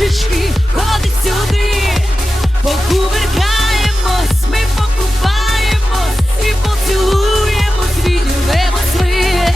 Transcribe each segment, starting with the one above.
мишечки, ходить сюди, покувиркаємось, ми покупаємось і поцілуємось, відірвемось ми.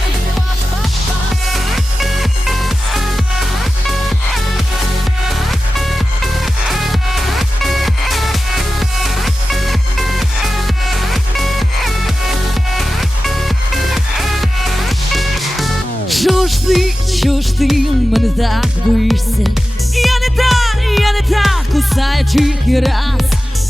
Чого ж ти, чого ж ти мене так боїшся? Я не та, я не та, кусаю тільки раз.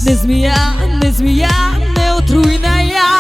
Не змія, не змія, не отруйна я.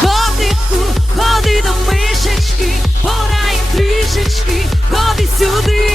Котику, ходи до мишечки, пораєм трішечки, ходи сюди,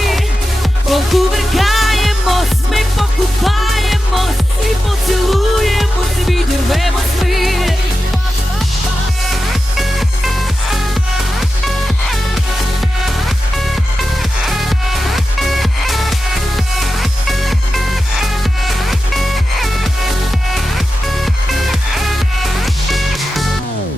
покувиркаємось,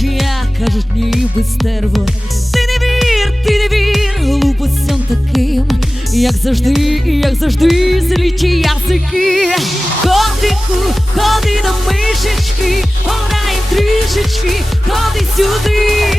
я, кажуть ніби стерво. Ти не вір, ти не вір, глупостям таким, як завжди, як завжди, зліті язики. Котику, ходи до мишечки, граєм трішечки, ходи сюди,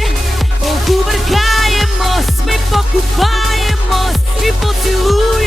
покувыркаємось, ми покупаємось і поцілуємось,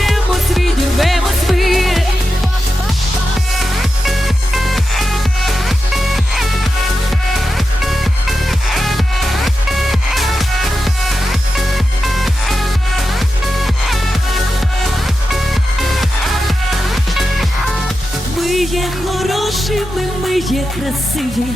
є хорошими, ми є красиві,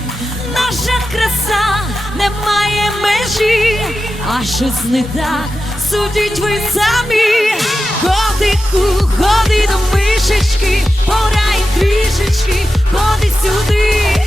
наша краса не має межі, а щось не так? Судіть ви самі, Котику, ходи до мишечки, пора і трішечки, ходи сюди,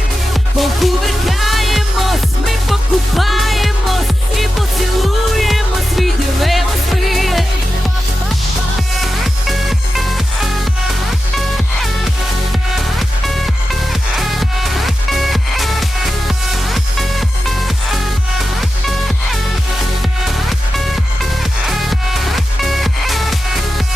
покувертаємось, ми покупаємо.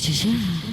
çı.